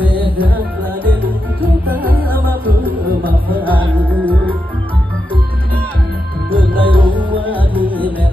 เศษรักกระเด็นทุกตามาเพื่อมาฟันเมื่อได้รู้ว่าที่แม่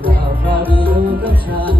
เผาเราคราวเดียวกับฉัน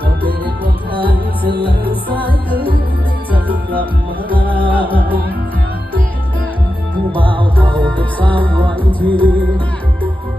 ก็เป็นความทันเส้นหลังสายเกินจะกลับมาผู้บ่าวเท่ากับสาววันที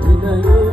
ที่ได้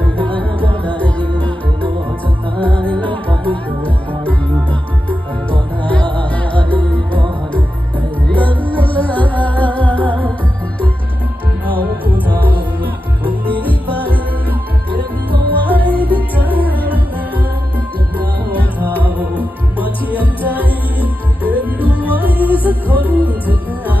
สักคนเถิดนะ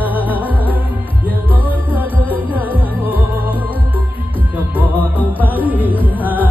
อย่างน้อยเธอเดินทางออกก็พอต้องพังหา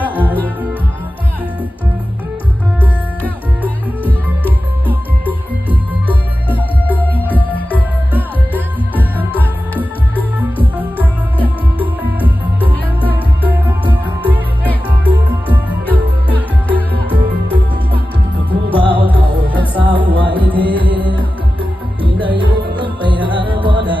ได้ลุกลงไปหาบ่ได้